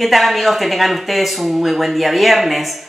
¿Qué tal amigos? Que tengan ustedes un muy buen día viernes.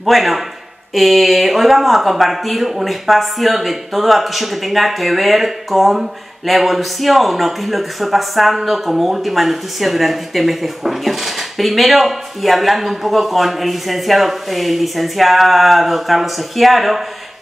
Bueno, eh, hoy vamos a compartir un espacio de todo aquello que tenga que ver con la evolución o qué es lo que fue pasando como última noticia durante este mes de junio. Primero, y hablando un poco con el licenciado, Carlos Egiaro,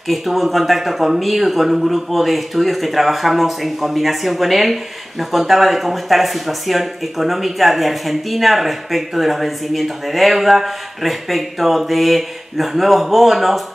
que estuvo en contacto conmigo y con un grupo de estudios que trabajamos en combinación con él, nos contaba de cómo está la situación económica de Argentina respecto de los vencimientos de deuda, respecto de los nuevos bonos,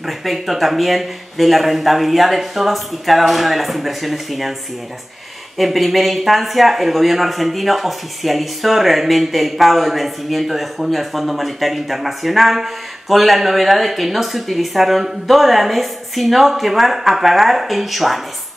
respecto también de la rentabilidad de todas y cada una de las inversiones financieras. En primera instancia, el gobierno argentino oficializó realmente el pago del vencimiento de junio al Fondo Monetario Internacional, con la novedad de que no se utilizaron dólares, sino que van a pagar en yuanes.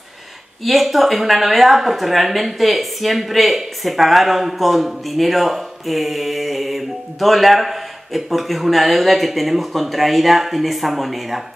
Y esto es una novedad porque realmente siempre se pagaron con dinero eh, dólar, eh, porque es una deuda que tenemos contraída en esa moneda.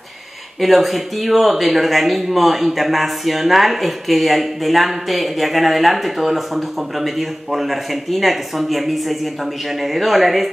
El objetivo del organismo internacional es que de, de acá en adelante todos los fondos comprometidos por la Argentina, que son 10.600 millones de dólares,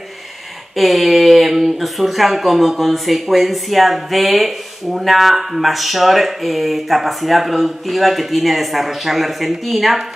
eh, surjan como consecuencia de una mayor eh, capacidad productiva que tiene a desarrollar la Argentina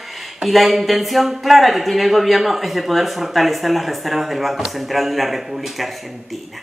y la intención clara que tiene el gobierno es de poder fortalecer las reservas del Banco Central de la República Argentina.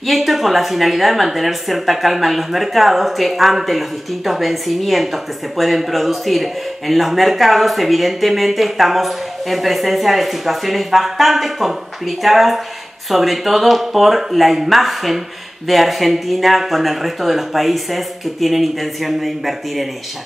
Y esto con la finalidad de mantener cierta calma en los mercados, que ante los distintos vencimientos que se pueden producir en los mercados, evidentemente estamos en presencia de situaciones bastante complicadas, sobre todo por la imagen de Argentina con el resto de los países que tienen intención de invertir en ella.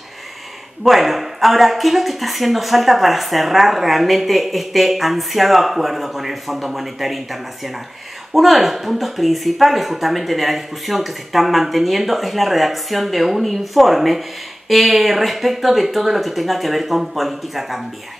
Bueno, ahora, ¿qué es lo que está haciendo falta para cerrar realmente este ansiado acuerdo con el Fondo Monetario Internacional? Uno de los puntos principales justamente de la discusión que se están manteniendo es la redacción de un informe eh, respecto de todo lo que tenga que ver con política cambiaria.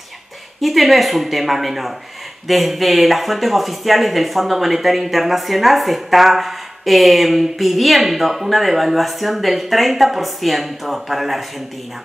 Y este no es un tema menor. Desde las fuentes oficiales del Fondo Monetario Internacional se está eh, pidiendo una devaluación del 30% para la Argentina.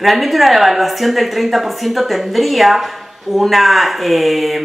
Realmente una devaluación del 30% tendría eh,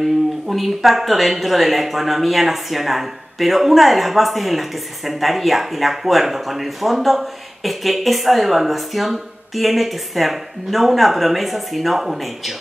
un impacto dentro de la economía nacional. Pero una de las bases en las que se sentaría el acuerdo con el fondo es que esa devaluación tiene que ser no una promesa, sino un hecho.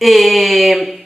Eh,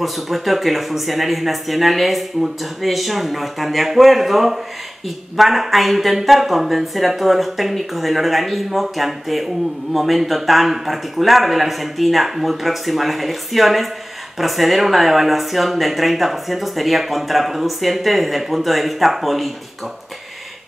por supuesto que los funcionarios nacionales, muchos de ellos no están de acuerdo y van a intentar convencer a todos los técnicos del organismo que ante un momento tan particular de la Argentina, muy próximo a las elecciones, proceder a una devaluación del 30% sería contraproducente desde el punto de vista político.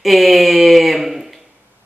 Eh,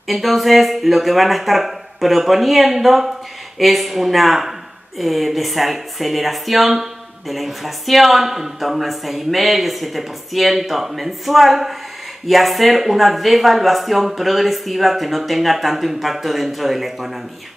entonces, lo que van a estar proponiendo es una eh, desaceleración de la inflación, en torno al 6,5-7% mensual, y hacer una devaluación progresiva que no tenga tanto impacto dentro de la economía.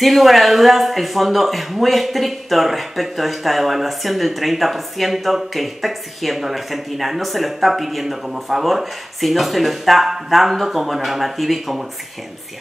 Sin lugar a dudas, el fondo es muy estricto respecto a esta devaluación del 30% que está exigiendo la Argentina. No se lo está pidiendo como favor, sino se lo está dando como normativa y como exigencia.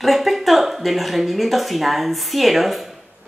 Respecto de los rendimientos financieros,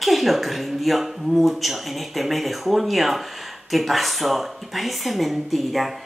¿Qué es lo que rindió mucho en este mes de junio? ¿Qué pasó? Y parece mentira.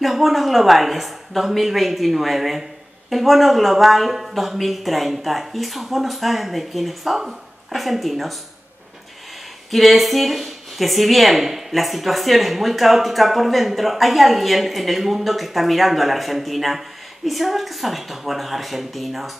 Los bonos globales 2029, el bono global 2030. ¿Y esos bonos saben de quiénes son? Argentinos. Quiere decir que si bien la situación es muy caótica por dentro, hay alguien en el mundo que está mirando a la Argentina y dice, a ver qué son estos bonos argentinos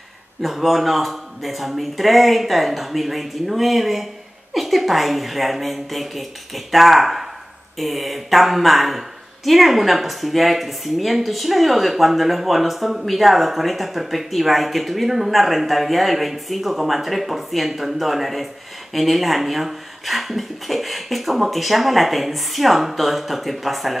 los bonos de 2030, del 2029. Este país realmente que, está eh, tan mal, ¿tiene alguna posibilidad de crecimiento? Yo les digo que cuando los bonos son mirados con estas perspectivas y que tuvieron una rentabilidad del 25,3% en dólares en el año, realmente es como que llama la atención todo esto que pasa en la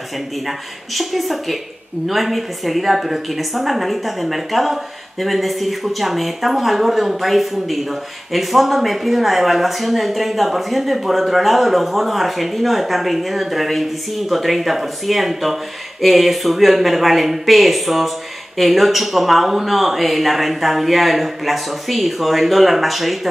Argentina. Yo pienso que no es mi especialidad, pero quienes son analistas de mercado deben decir, escúchame, estamos al borde de un país fundido. El fondo me pide una devaluación del 30% y por otro lado los bonos argentinos están rindiendo entre el 25 y 30%, eh, subió el Merval en pesos, el 8,1 eh, la rentabilidad de los plazos fijos, el dólar mayorista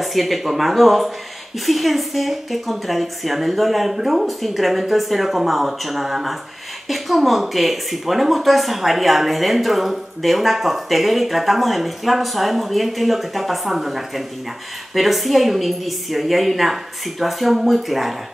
7,2 Y fíjense qué contradicción, el dólar blue se incrementó el 0,8 nada más. Es como que si ponemos todas esas variables dentro de una coctelera y tratamos de mezclar, no sabemos bien qué es lo que está pasando en la Argentina. Pero sí hay un indicio y hay una situación muy clara.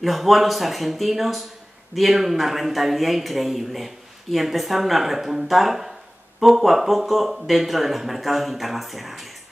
Los bonos argentinos dieron una rentabilidad increíble y empezaron a repuntar poco a poco dentro de los mercados internacionales.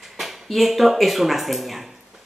Y esto es una señal.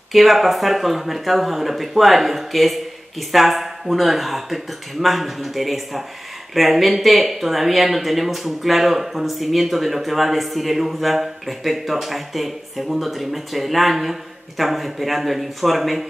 ¿Qué va a pasar con los mercados agropecuarios? Que es quizás uno de los aspectos que más nos interesa. Realmente todavía no tenemos un claro conocimiento de lo que va a decir el USDA respecto a este segundo trimestre del año. Estamos esperando el informe,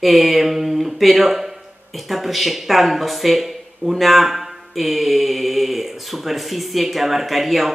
eh, pero está proyectándose una eh, superficie que abarcaría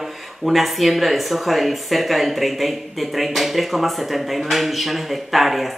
una siembra de soja de cerca del de 33,79 millones de hectáreas,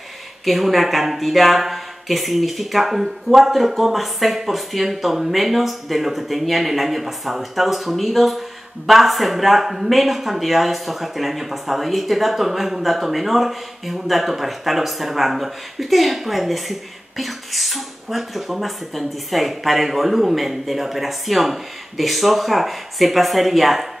que es una cantidad que significa un 4,6% menos de lo que tenía en el año pasado. Estados Unidos va a sembrar menos cantidad de soja que el año pasado. Y este dato no es un dato menor, es un dato para estar observando. Y ustedes pueden decir, pero ¿qué son 4,76? Para el volumen de la operación de soja se pasaría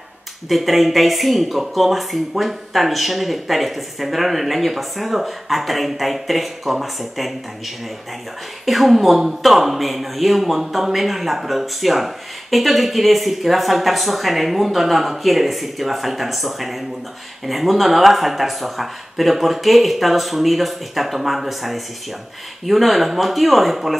de 35,50 millones de hectáreas que se sembraron el año pasado a 33,70 millones de hectáreas. Es un montón menos y es un montón menos la producción. ¿Esto qué quiere decir? ¿Que va a faltar soja en el mundo? No, no quiere decir que va a faltar soja en el mundo. En el mundo no va a faltar soja. Pero ¿por qué Estados Unidos está tomando esa decisión? Y uno de los motivos es por la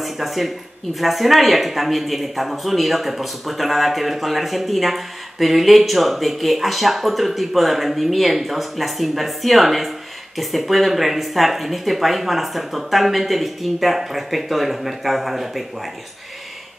situación inflacionaria que también tiene Estados Unidos, que por supuesto nada que ver con la Argentina, pero el hecho de que haya otro tipo de rendimientos, las inversiones que se pueden realizar en este país van a ser totalmente distintas respecto de los mercados agropecuarios.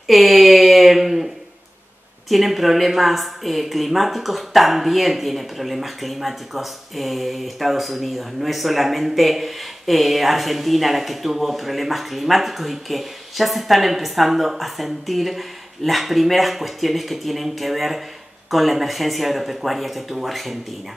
Eh, tienen problemas eh, climáticos, también tiene problemas climáticos eh, Estados Unidos. No es solamente Argentina la que tuvo problemas climáticos y que ya se están empezando a sentir las primeras cuestiones que tienen que ver con la emergencia agropecuaria que tuvo Argentina.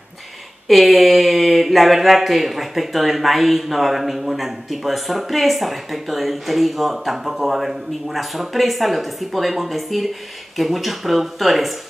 Eh, la verdad que respecto del maíz no va a haber ningún tipo de sorpresa, respecto del trigo tampoco va a haber ninguna sorpresa, lo que sí podemos decir que muchos productores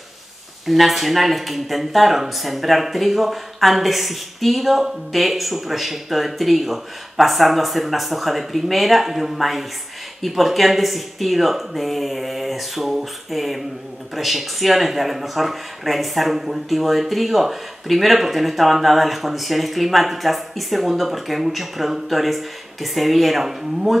nacionales que intentaron sembrar trigo han desistido de su proyecto de trigo, pasando a ser una soja de primera y un maíz. ¿Y por qué han desistido de sus em, proyecciones de a lo mejor realizar un cultivo de trigo? Primero porque no estaban dadas las condiciones climáticas y segundo porque hay muchos productores que se vieron muy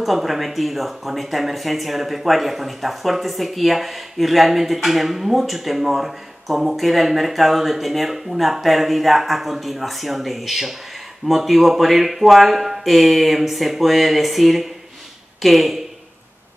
comprometidos con esta emergencia agropecuaria, con esta fuerte sequía y realmente tienen mucho temor como queda el mercado de tener una pérdida a continuación de ello. Motivo por el cual em, se puede decir que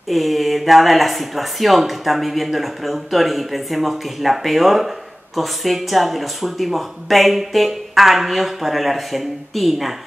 eh, dada la situación que están viviendo los productores y pensemos que es la peor cosecha de los últimos 20 años para la Argentina.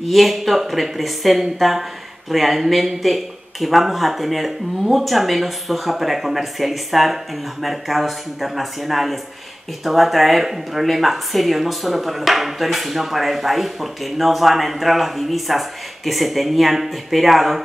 Y esto representa realmente que vamos a tener mucha menos soja para comercializar en los mercados internacionales. Esto va a traer un problema serio no solo para los productores, sino para el país, porque no van a entrar las divisas que se tenían esperado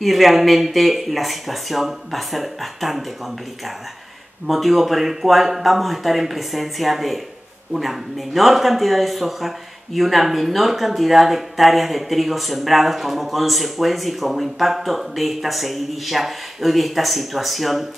y realmente la situación va a ser bastante complicada. Motivo por el cual vamos a estar en presencia de una menor cantidad de soja y una menor cantidad de hectáreas de trigo sembrados como consecuencia y como impacto de esta seguidilla o de esta situación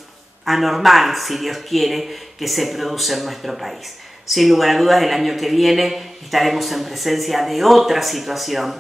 anormal, si Dios quiere, que se produce en nuestro país. Sin lugar a dudas, el año que viene estaremos en presencia de otra situación,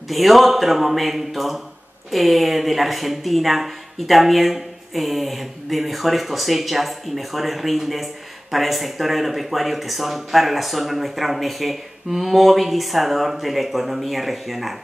de otro momento eh, de la Argentina y también eh, de mejores cosechas y mejores rindes para el sector agropecuario que son para la zona nuestra un eje movilizador de la economía regional.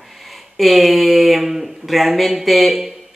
Eh, realmente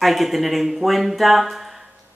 hay que tener en cuenta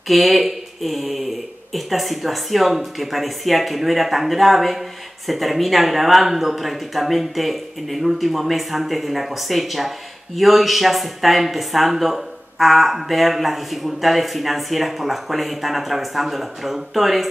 que esta situación que parecía que no era tan grave se termina agravando prácticamente en el último mes antes de la cosecha y hoy ya se está empezando a ver las dificultades financieras por las cuales están atravesando los productores.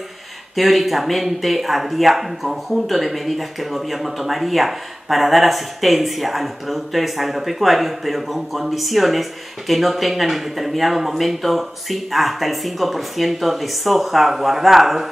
Teóricamente habría un conjunto de medidas que el gobierno tomaría para dar asistencia a los productores agropecuarios, pero con condiciones que no tengan en determinado momento hasta el 5% de soja guardado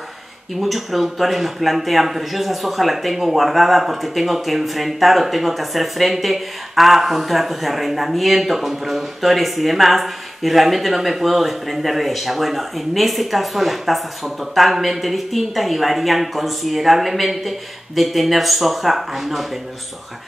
y muchos productores nos plantean, pero yo esa soja la tengo guardada porque tengo que enfrentar o tengo que hacer frente a contratos de arrendamiento con productores y demás, y realmente no me puedo desprender de ella. Bueno, en ese caso las tasas son totalmente distintas y varían considerablemente de tener soja a no tener soja.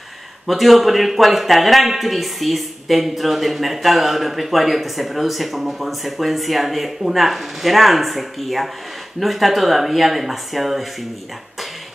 Motivo por el cual esta gran crisis dentro del mercado agropecuario que se produce como consecuencia de una gran sequía, no está todavía demasiado definida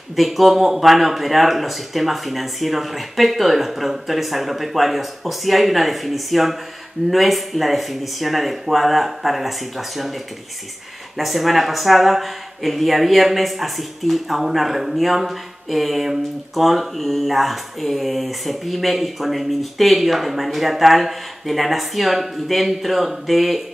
de cómo van a operar los sistemas financieros respecto de los productores agropecuarios o si hay una definición, no es la definición adecuada para la situación de crisis. La semana pasada, el día viernes, asistí a una reunión eh, con la eh, CEPIME y con el Ministerio de manera tal de la Nación y dentro de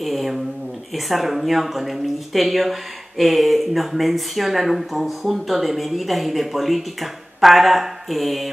eh, esa reunión con el Ministerio eh, nos mencionan un conjunto de medidas y de políticas para eh,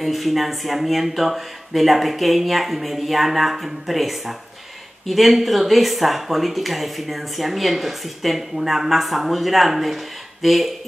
el financiamiento de la pequeña y mediana empresa. Y dentro de esas políticas de financiamiento existen una masa muy grande de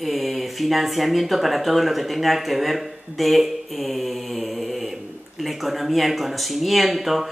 eh, financiamiento para todo lo que tenga que ver de la economía del conocimiento,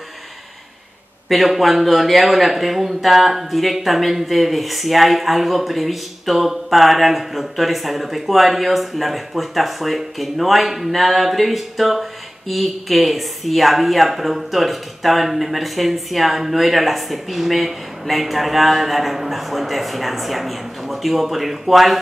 pero cuando le hago la pregunta directamente de si hay algo previsto para los productores agropecuarios, la respuesta fue que no hay nada previsto y que si había productores que estaban en emergencia no era la CEPIME la encargada de dar alguna fuente de financiamiento, motivo por el cual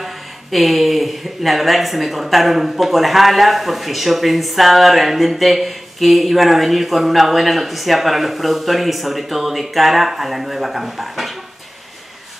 eh, la verdad que se me cortaron un poco las alas porque yo pensaba realmente que iban a venir con una buena noticia para los productores y sobre todo de cara a la nueva campaña.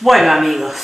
Bueno amigos,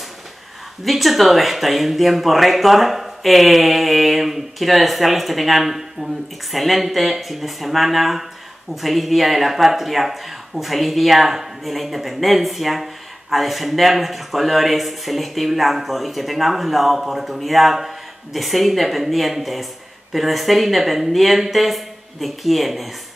dicho todo esto y en tiempo récord, eh, quiero desearles que tengan un excelente fin de semana, un feliz día de la patria, un feliz día de la independencia, a defender nuestros colores celeste y blanco y que tengamos la oportunidad de ser independientes, pero de ser independientes de quiénes,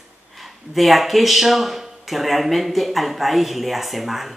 de aquello que realmente al país le hace mal.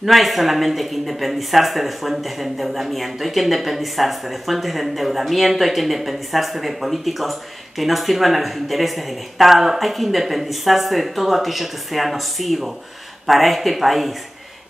No hay solamente que independizarse de fuentes de endeudamiento, hay que independizarse de fuentes de endeudamiento, hay que independizarse de políticos que no sirvan a los intereses del Estado, hay que independizarse de todo aquello que sea nocivo para este país,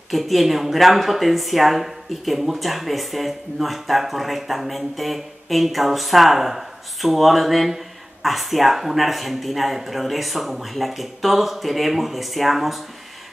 que tiene un gran potencial y que muchas veces no está correctamente encausado su orden hacia una Argentina de progreso como es la que todos queremos, deseamos,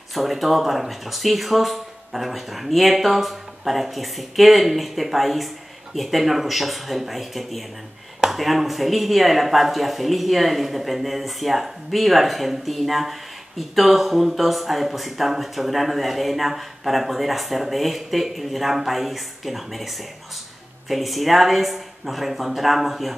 sobre todo para nuestros hijos, para nuestros nietos, para que se queden en este país y estén orgullosos del país que tienen. Que tengan un feliz Día de la Patria, feliz Día de la Independencia, viva Argentina y todos juntos a depositar nuestro grano de arena para poder hacer de este el gran país que nos merecemos. Felicidades, nos reencontramos Dios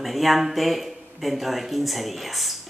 mediante dentro de 15 días.